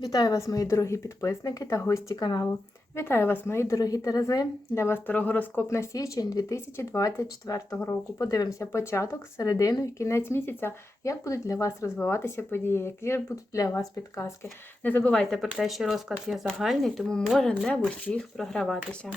Вітаю вас, мої дорогі підписники та гості каналу. Вітаю вас, мої дорогі Терези. Для вас старогороскоп на січень 2024 року. Подивимося початок, середину і кінець місяця, як будуть для вас розвиватися події, які будуть для вас підказки. Не забувайте про те, що розклад є загальний, тому може не в усіх програватися.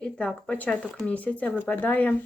І так, початок місяця випадає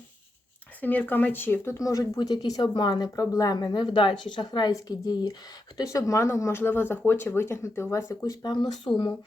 Семірка мечів. Тут можуть бути якісь обмани, проблеми, невдачі, шахрайські дії. Хтось обманом, можливо, захоче витягнути у вас якусь певну суму.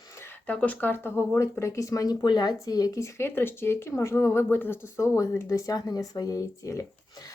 Також карта говорить про якісь маніпуляції, якісь хитрощі, які, можливо, ви будете застосовувати для досягнення своєї цілі.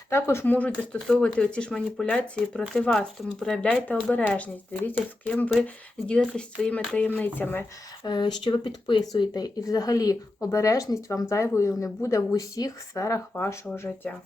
Також можуть застосовувати оці ж маніпуляції проти вас, тому проявляйте обережність, дивіться, з ким ви ділитесь своїми таємницями, е, що ви підписуєте, і взагалі обережність вам зайвою не буде в усіх сферах вашого життя.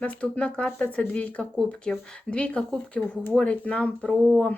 Наступна карта це двійка кубків. Двійка кубків говорить нам про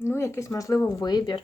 ну, якийсь, можливо, вибір,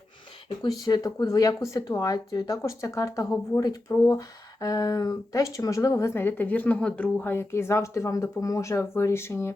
якусь таку двояку ситуацію. Також ця карта говорить про е, те, що, можливо, ви знайдете вірного друга, який завжди вам допоможе в вирішенні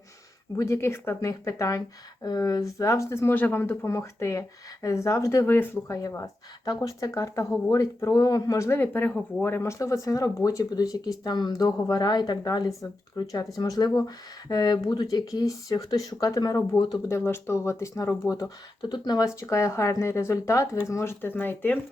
будь-яких складних питань, е, завжди зможе вам допомогти, е, завжди вислухає вас. Також ця карта говорить про можливі переговори, можливо, це на роботі будуть якісь там договори і так далі підключатися. Можливо, е, будуть якісь, хтось шукатиме роботу, буде влаштовуватись на роботу. То тут на вас чекає гарний результат, ви зможете знайти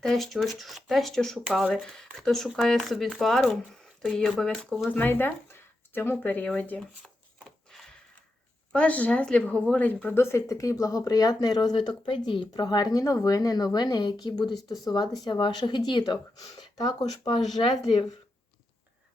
те, що, те, що шукали. Хто шукає собі пару, то її обов'язково знайде в цьому періоді. Паж жезлів говорить про досить такий благоприятний розвиток подій, про гарні новини, новини, які будуть стосуватися ваших діток. Також паж жезлів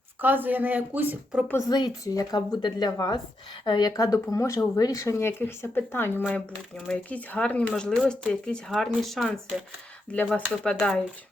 вказує на якусь пропозицію, яка буде для вас, е, яка допоможе у вирішенні якихось питань у майбутньому, якісь гарні можливості, якісь гарні шанси для вас випадають.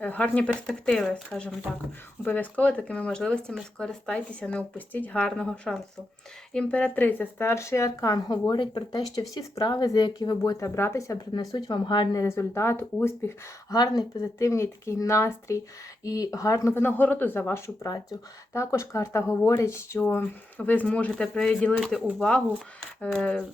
Е, гарні перспективи, скажімо так. Обов'язково такими можливостями скористайтеся, не упустіть гарного шансу. Імператриця, старший аркан, говорить про те, що всі справи, за які ви будете братися, принесуть вам гарний результат, успіх, гарний позитивний такий настрій і гарну винагороду за вашу працю. Також карта говорить, що ви зможете приділити увагу, е,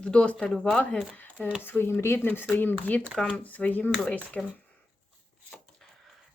вдосталь уваги е, своїм рідним, своїм діткам, своїм близьким.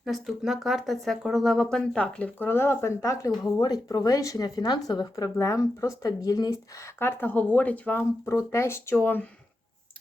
Наступна карта це королева Пентаклів. Королева Пентаклів говорить про вирішення фінансових проблем, про стабільність. Карта говорить вам про те, що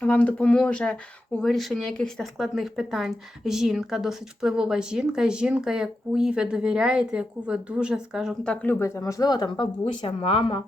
вам допоможе у вирішенні якихось складних питань. Жінка, досить впливова жінка, жінка, яку ви довіряєте, яку ви дуже, скажімо так, любите. Можливо, там бабуся, мама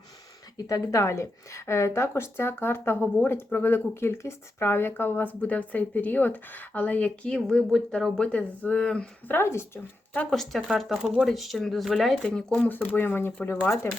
і так далі. Е, також ця карта говорить про велику кількість справ, яка у вас буде в цей період, але які ви будете робити з радістю. Також ця карта говорить, що не дозволяєте нікому собою маніпулювати,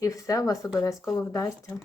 і все у вас обов'язково вдасться.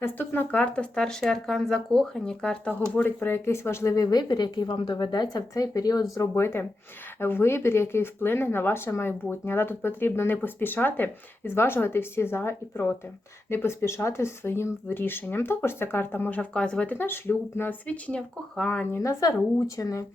Наступна карта старший аркан закохані. Карта говорить про якийсь важливий вибір, який вам доведеться в цей період зробити. Вибір, який вплине на ваше майбутнє. Але тут потрібно не поспішати і зважувати всі за і проти, не поспішати з своїм рішенням. Також ця карта може вказувати на шлюб, на свідчення в коханні, на заручини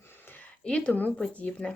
і тому подібне.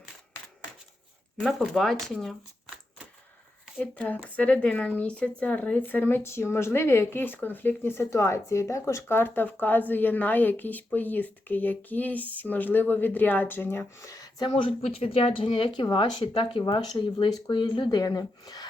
На побачення. І так, середина місяця, рицар мечів, можливі якісь конфліктні ситуації. Також карта вказує на якісь поїздки, якісь, можливо, відрядження. Це можуть бути відрядження як і ваші, так і вашої близької людини.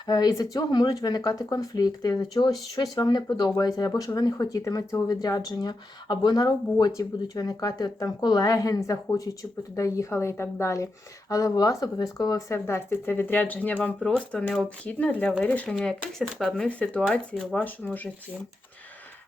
Е, із-за цього можуть виникати конфлікти, за чогось щось вам не подобається, або що ви не хотітимете цього відрядження, або на роботі будуть виникати от там колеги, не захочуть, щоб ви туди їхали і так далі. Але у вас обов'язково все вдасться. Це відрядження вам просто необхідне для вирішення якихось складних ситуацій у вашому житті.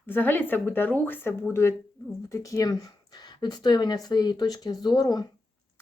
Взагалі, це буде рух, це будуть такі відстоювання своєї точки зору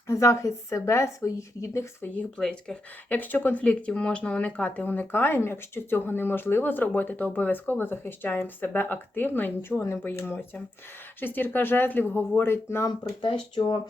захист себе, своїх рідних, своїх близьких. Якщо конфліктів можна уникати, уникаємо. Якщо цього неможливо зробити, то обов'язково захищаємо себе активно і нічого не боїмося. Шестірка жезлів говорить нам про те, що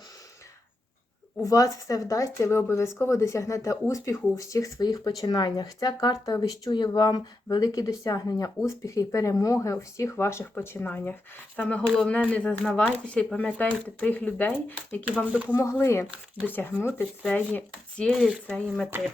у вас все вдасться, ви обов'язково досягнете успіху у всіх своїх починаннях. Ця карта вищує вам великі досягнення, успіхи і перемоги у всіх ваших починаннях. Саме головне, не зазнавайтеся і пам'ятайте тих людей, які вам допомогли досягнути цієї цілі, цієї мети.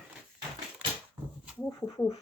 Уф-уф-уф.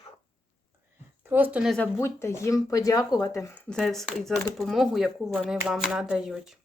Просто не забудьте їм подякувати за, за допомогу, яку вони вам надають.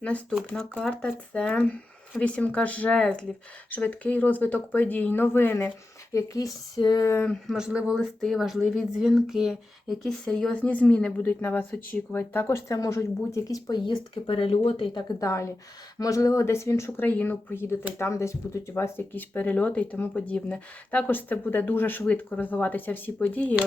Наступна карта це вісімка жезлів, швидкий розвиток подій, новини, якісь, е, можливо, листи, важливі дзвінки, якісь серйозні зміни будуть на вас очікувати. Також це можуть бути якісь поїздки, перельоти і так далі. Можливо, десь в іншу країну поїдете, і там десь будуть у вас якісь перельоти і тому подібне. Також це буде дуже швидко розвиватися всі події і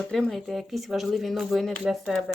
отримаєте якісь важливі новини для себе,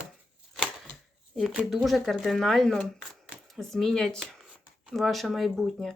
які дуже кардинально змінять ваше майбутнє.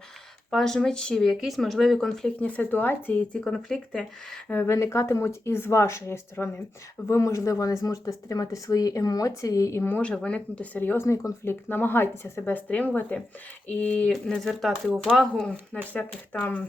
Паж мечів, якісь можливі конфліктні ситуації, і ці конфлікти е, виникатимуть із вашої сторони. Ви, можливо, не зможете стримати свої емоції, і може виникнути серйозний конфлікт. Намагайтеся себе стримувати і не звертати увагу на всяких там,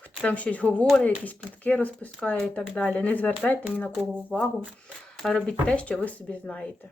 хто там щось говорить, якісь плітки розпускає і так далі. Не звертайте ні на кого увагу, а робіть те, що ви собі знаєте.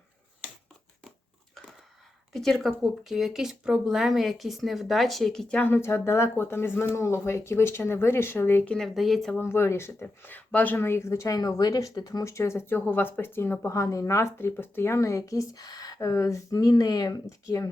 П'ятірка кубків, якісь проблеми, якісь невдачі, які тягнуться далеко там із минулого, які ви ще не вирішили, які не вдається вам вирішити. Бажано їх, звичайно, вирішити, тому що за цього у вас постійно поганий настрій, постійно якісь е, зміни такі.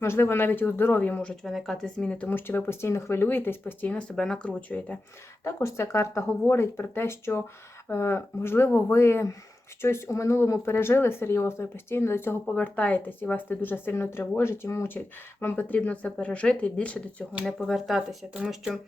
Можливо, навіть у здоров'ї можуть виникати зміни, тому що ви постійно хвилюєтесь, постійно себе накручуєте. Також ця карта говорить про те, що, е, можливо, ви щось у минулому пережили серйозно і постійно до цього повертаєтесь, і вас це дуже сильно тривожить і мучить. Вам потрібно це пережити і більше до цього не повертатися, тому що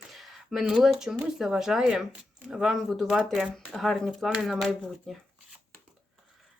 минуле чомусь заважає вам будувати гарні плани на майбутнє.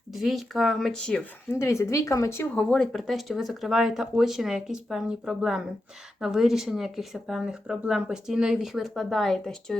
Двійка мечів. Ну, Дивіться, двійка мечів говорить про те, що ви закриваєте очі на якісь певні проблеми, на вирішення якихось певних проблем, постійно їх відкладаєте, що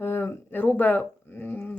е, робить,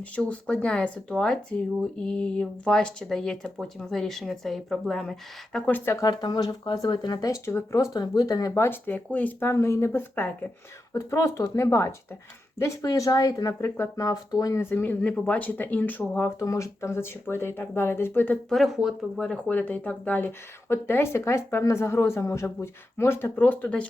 що ускладняє ситуацію і важче дається потім вирішення цієї проблеми. Також ця карта може вказувати на те, що ви просто не будете не бачити якоїсь певної небезпеки. От просто от не бачите. Десь виїжджаєте, наприклад, на авто, не побачите іншого авто, можете там зачепити і так далі. Десь будете переход переходити і так далі. От десь якась певна загроза може бути. Можете просто десь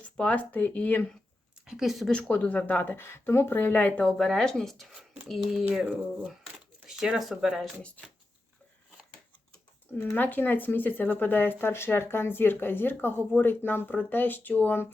впасти і якусь собі шкоду завдати. Тому проявляйте обережність і е, ще раз обережність. На кінець місяця випадає старший аркан зірка. Зірка говорить нам про те, що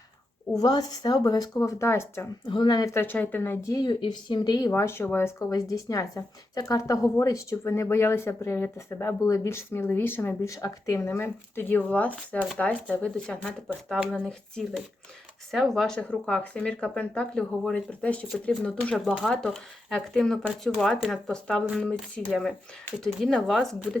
у вас все обов'язково вдасться. Головне, не втрачайте надію, і всі мрії ваші обов'язково здійсняться. Ця карта говорить, щоб ви не боялися проявити себе, були більш сміливішими, більш активними. Тоді у вас все вдасться, ви досягнете поставлених цілей. Все у ваших руках. Семірка Пентаклів говорить про те, що потрібно дуже багато активно працювати над поставленими цілями. І тоді на вас буде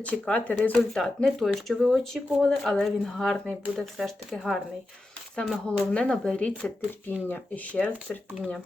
чекати результат. Не той, що ви очікували, але він гарний, буде все ж таки гарний. Саме головне наберіться терпіння і ще раз терпіння.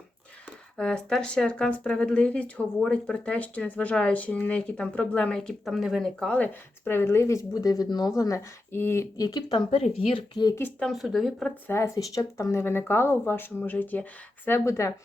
Е, Старший аркан справедливість говорить про те, що незважаючи на які там проблеми, які б там не виникали, справедливість буде відновлена, і які б там перевірки, якісь там судові процеси, що б там не виникало у вашому житті, все буде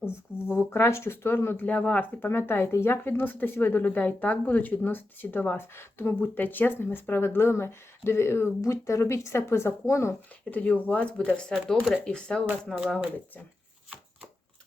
в, кращу сторону для вас. І пам'ятайте, як відноситесь ви до людей, так будуть відноситися до вас. Тому будьте чесними, справедливими, е, будьте, робіть все по закону, і тоді у вас буде все добре і все у вас налагодиться.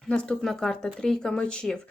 Наступна карта трійка мечів.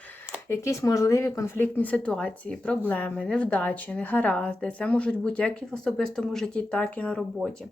Якісь можливі конфліктні ситуації, проблеми, невдачі, негаразди. Це можуть бути як і в особистому житті, так і на роботі.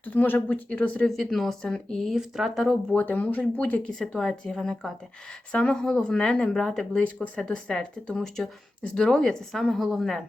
Тут може бути і розрив відносин, і втрата роботи, можуть будь-які ситуації виникати. Саме головне не брати близько все до серця, тому що здоров'я це саме головне.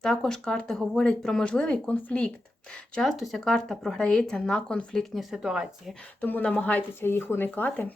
Також карти говорять про можливий конфлікт. Часто ця карта програється на конфліктні ситуації, тому намагайтеся їх уникати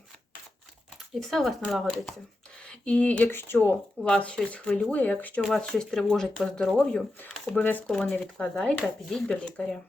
і все у вас налагодиться. І якщо вас щось хвилює, якщо вас щось тривожить по здоров'ю, обов'язково не відкладайте, а підіть до лікаря.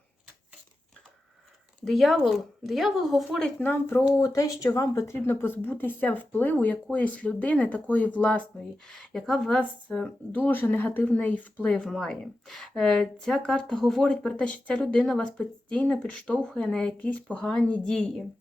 Диявол. Диявол говорить нам про те, що вам потрібно позбутися впливу якоїсь людини, такої власної, яка в вас е, дуже негативний вплив має. Е, Ця карта говорить про те, що ця людина вас постійно підштовхує на якісь погані дії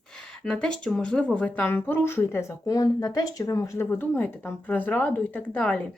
на те, що, можливо, ви там порушуєте закон, на те, що ви, можливо, думаєте там про зраду і так далі.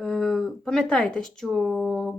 Е, Пам'ятайте, що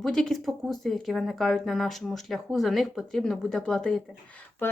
будь-які спокуси, які виникають на нашому шляху, за них потрібно буде платити.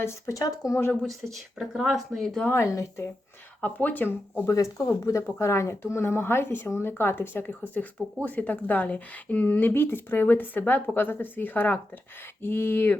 Спочатку може бути все прекрасно, ідеально йти, а потім обов'язково буде покарання. Тому намагайтеся уникати всяких оцих спокус і так далі. І не бійтесь проявити себе, показати свій характер. І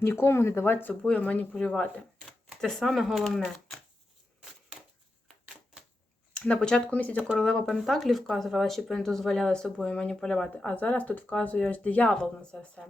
нікому не давати собою маніпулювати. Це саме головне. На початку місяця королева Пентаклів вказувала, щоб ви не дозволяли собою маніпулювати, а зараз тут вказує ось диявол на це все.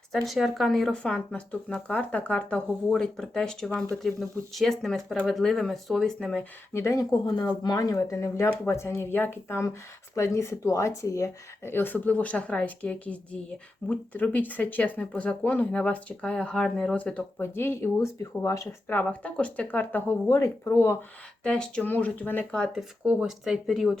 Старший аркан Іерофант, наступна карта. Карта говорить про те, що вам потрібно бути чесними, справедливими, совісними, ніде нікого не обманювати, не вляпуватися ні в які там складні ситуації, е, і особливо шахрайські якісь дії. Будь, робіть все чесно і по закону, і на вас чекає гарний розвиток подій і успіх у ваших справах. Також ця карта говорить про те, що можуть виникати в когось цей період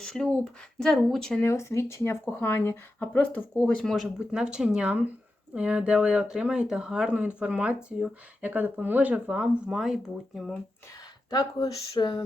шлюб, заручене, освідчення в коханні, а просто в когось може бути навчання, де ви отримаєте гарну інформацію, яка допоможе вам в майбутньому. Також, е,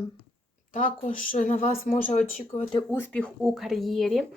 також на вас може очікувати успіх у кар'єрі,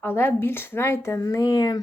але більш, знаєте, не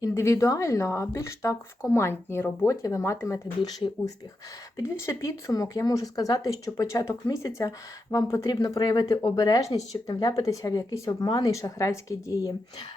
індивідуально, а більш так в командній роботі ви матимете більший успіх. Підвівши підсумок, я можу сказати, що початок місяця вам потрібно проявити обережність, щоб не вляпатися в якісь обмани і шахрайські дії.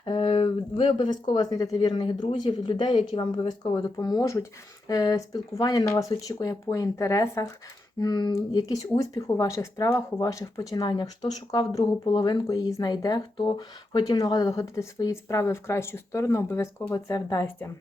Е, Ви обов'язково знайдете вірних друзів, людей, які вам обов'язково допоможуть. Е, Спілкування на вас очікує по інтересах. Якийсь успіх у ваших справах, у ваших починаннях. Хто шукав другу половинку, її знайде. Хто хотів налагодити свої справи в кращу сторону, обов'язково це вдасться.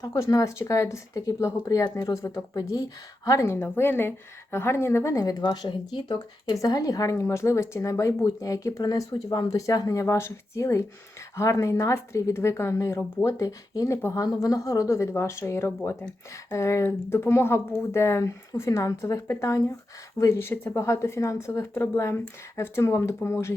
Також на вас чекає досить такий благоприятний розвиток подій, гарні новини, гарні новини від ваших діток і взагалі гарні можливості на майбутнє, які принесуть вам досягнення ваших цілей, гарний настрій від виконаної роботи і непогану винагороду від вашої роботи. Е, Допомога буде у фінансових питаннях, вирішиться багато фінансових проблем. Е, В цьому вам допоможе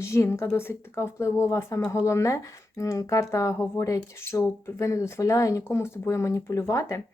жінка, досить така впливова. Саме головне, карта говорить, що ви не дозволяє нікому собою маніпулювати,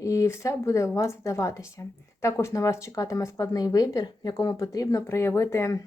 і все буде у вас вдаватися. Також на вас чекатиме складний вибір, в якому потрібно проявити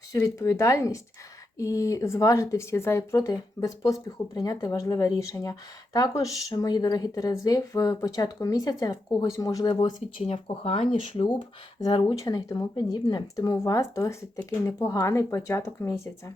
всю відповідальність і зважити всі за і проти, без поспіху прийняти важливе рішення. Також, мої дорогі Терези, в початку місяця в когось можливо освідчення в коханні, шлюб, заручений тому подібне. Тому у вас досить такий непоганий початок місяця.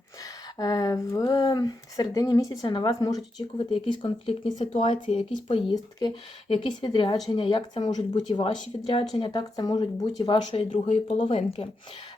Е, В середині місяця на вас можуть очікувати якісь конфліктні ситуації, якісь поїздки, якісь відрядження. Як це можуть бути і ваші відрядження, так це можуть бути і вашої другої половинки.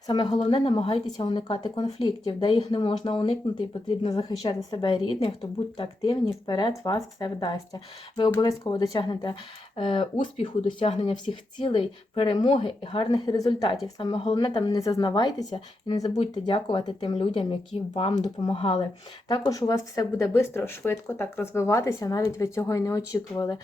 Саме головне, намагайтеся уникати конфліктів, де їх не можна уникнути, і потрібно захищати себе і рідних, то будьте активні, вперед вас все вдасться. Ви обов'язково досягнете е, успіху, досягнення всіх цілей, перемоги і гарних результатів. Саме головне там не зазнавайтеся і не забудьте дякувати тим людям, які вам допомагали. Також у вас все буде швидко, швидко так розвиватися, навіть ви цього і не очікували.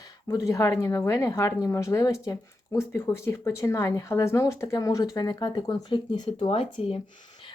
Будуть гарні новини, гарні можливості, успіх у всіх починаннях, але знову ж таки можуть виникати конфліктні ситуації.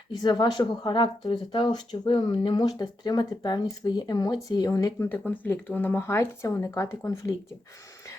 Із-за вашого характеру, із-за того, що ви не можете стримати певні свої емоції і уникнути конфлікту. Намагайтеся уникати конфліктів.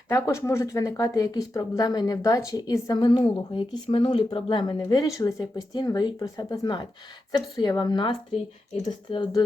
Також можуть виникати якісь проблеми невдачі із-за минулого. Якісь минулі проблеми не вирішилися і постійно дають про себе знати. Це псує вам настрій і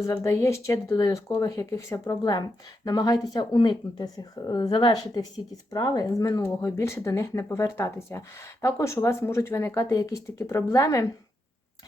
завдає ще додаткових якихось проблем. Намагайтеся уникнути цих, е, завершити всі ті справи з минулого і більше до них не повертатися. Також у вас можуть виникати якісь такі проблеми.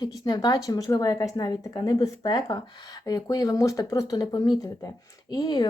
Якісь невдачі, можливо, якась навіть така небезпека, якої ви можете просто не помітити, і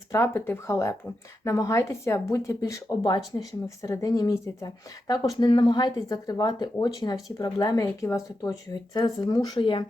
втрапити в халепу. Намагайтеся бути більш обачнішими в середині місяця. Також не намагайтесь закривати очі на всі проблеми, які вас оточують. Це змушує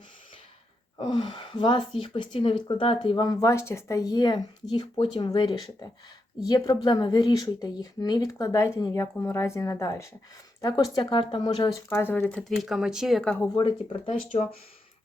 вас їх постійно відкладати, і вам важче стає їх потім вирішити. Є проблеми, вирішуйте їх, не відкладайте ні в якому разі надальше. Також ця карта може ось вказувати це двійка мечів, яка говорить і про те, що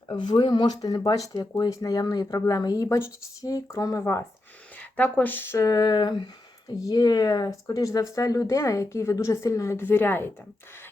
ви можете не бачити якоїсь наявної проблеми. Її бачать всі, кроме вас. Також е, є, скоріш за все, людина, якій ви дуже сильно довіряєте.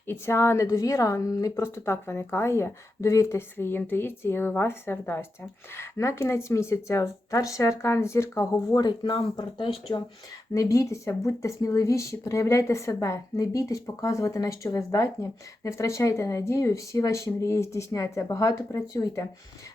І ця недовіра не просто так виникає. Довіртесь своїй інтуїції, і у вас все вдасться. На кінець місяця старший аркан зірка говорить нам про те, що не бійтеся, будьте сміливіші, проявляйте себе, не бійтесь показувати, на що ви здатні, не втрачайте надію, всі ваші мрії здійсняться. Багато працюйте,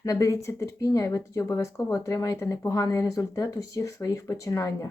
наберіться терпіння, і ви тоді обов'язково отримаєте непоганий результат у всіх своїх починаннях.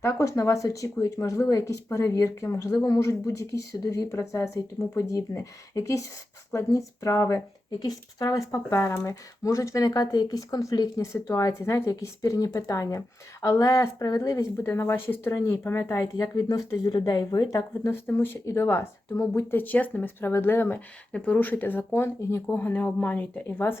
Також на вас очікують, можливо, якісь перевірки, можливо, можуть бути якісь судові процеси тому подібне, якісь складні справи, якісь справи з паперами, можуть виникати якісь конфліктні ситуації, знаєте, якісь спірні питання. Але справедливість буде на вашій стороні. Пам'ятайте, як відноситесь до людей ви, так відноситимуся і до вас. Тому будьте чесними, справедливими, не порушуйте закон і нікого не обманюйте. І у вас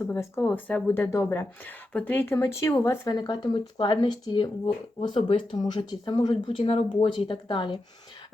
обов'язково все буде добре. По трійки мечів у вас виникатимуть складності в особистому житті. Це можуть бути і на роботі і так далі.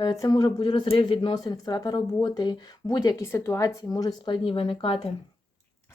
Е, Це може бути розрив відносин, втрата роботи, будь-які ситуації можуть складні виникати.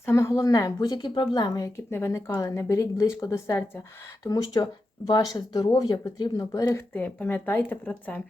Саме головне, будь-які проблеми, які б не виникали, не беріть близько до серця, тому що ваше здоров'я потрібно берегти. Пам'ятайте про це.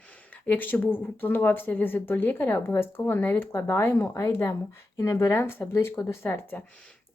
Якщо був планувався візит до лікаря, обов'язково не відкладаємо, а йдемо і не беремо все близько до серця.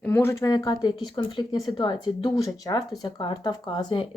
Можуть виникати якісь конфліктні ситуації. Дуже часто ця карта вказує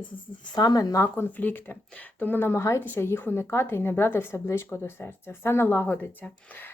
саме на конфлікти. Тому намагайтеся їх уникати і не брати все близько до серця. Все налагодиться.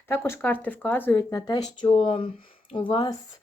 Також карти вказують на те, що у вас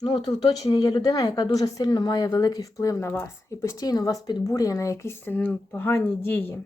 ну, от в оточенні є людина, яка дуже сильно має великий вплив на вас і постійно вас підбурює на якісь погані дії.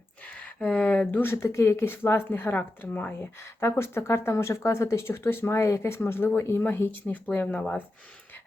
Е, Дуже такий якийсь власний характер має. Також ця карта може вказувати, що хтось має якийсь, можливо, і магічний вплив на вас.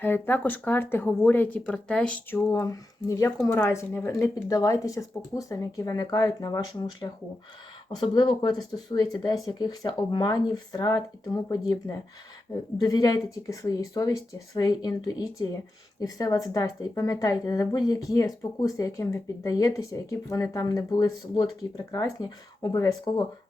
Е, Також карти говорять і про те, що ні в якому разі не піддавайтеся спокусам, які виникають на вашому шляху. Особливо, коли це стосується десь якихось обманів, зрад і тому подібне. Е, Довіряйте тільки своїй совісті, своїй інтуїції, і все вас вдасться. І пам'ятайте, за будь-які спокуси, яким ви піддаєтеся, які б вони там не були солодкі і прекрасні, обов'язково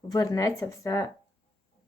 вернеться все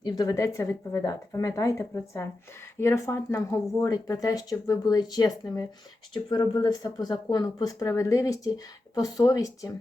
і доведеться відповідати. Пам'ятайте про це. Єрофант нам говорить про те, щоб ви були чесними, щоб ви робили все по закону, по справедливості, по совісті.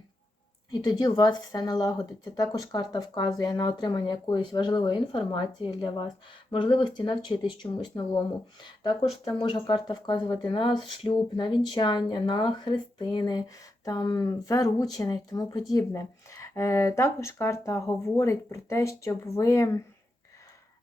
І тоді у вас все налагодиться. Також карта вказує на отримання якоїсь важливої інформації для вас, можливості навчитись чомусь новому. Також це може карта вказувати на шлюб, на вінчання, на хрестини, там, заручини і тому подібне. Е, Також карта говорить про те, щоб ви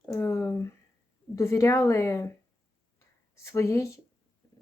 е, довіряли своїй,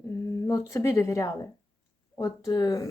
ну, собі довіряли. От е,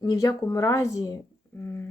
ні в якому разі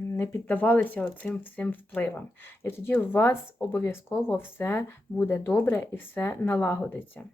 не піддавалися цим всім впливам. І тоді у вас обов'язково все буде добре і все налагодиться.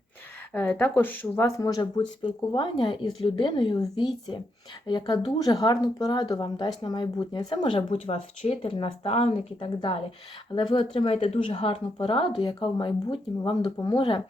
Е, Також у вас може бути спілкування із людиною в віці, яка дуже гарну пораду вам дасть на майбутнє. Це може бути вас вчитель, наставник і так далі. Але ви отримаєте дуже гарну пораду, яка в майбутньому вам допоможе,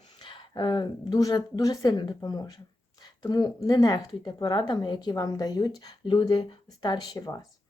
е, дуже, дуже сильно допоможе. Тому не нехтуйте порадами, які вам дають люди старші вас.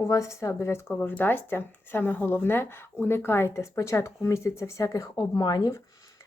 У вас все обов'язково вдасться. Саме головне, уникайте спочатку місяця всяких обманів,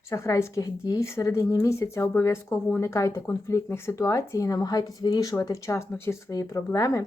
шахрайських дій. В середині місяця обов'язково уникайте конфліктних ситуацій і намагайтесь вирішувати вчасно всі свої проблеми.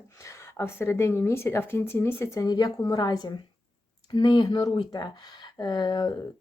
А в середині місяця, а в кінці місяця ні в якому разі не ігноруйте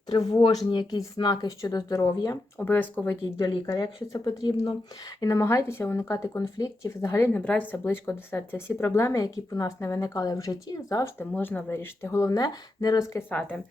тривожні якісь знаки щодо здоров'я. Обов'язково йдіть до лікаря, якщо це потрібно. І намагайтеся уникати конфліктів, взагалі не братися близько до серця. Всі проблеми, які б у нас не виникали в житті, завжди можна вирішити. Головне не розкисати.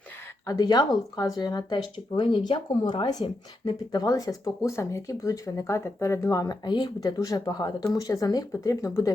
А диявол вказує на те, що повинні в якому разі не піддавалися спокусам, які будуть виникати перед вами, а їх буде дуже багато, тому що за них потрібно буде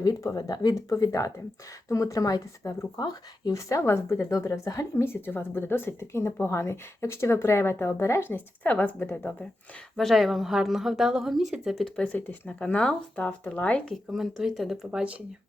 відповідати. Тому тримайте себе в руках, і все у вас буде добре. Взагалі місяць у вас буде досить такий непоганий. Якщо ви проявите обережність, все у вас буде добре. Бажаю вам гарного вдалого місяця. Підписуйтесь на канал, ставте лайки і коментуйте. До побачення.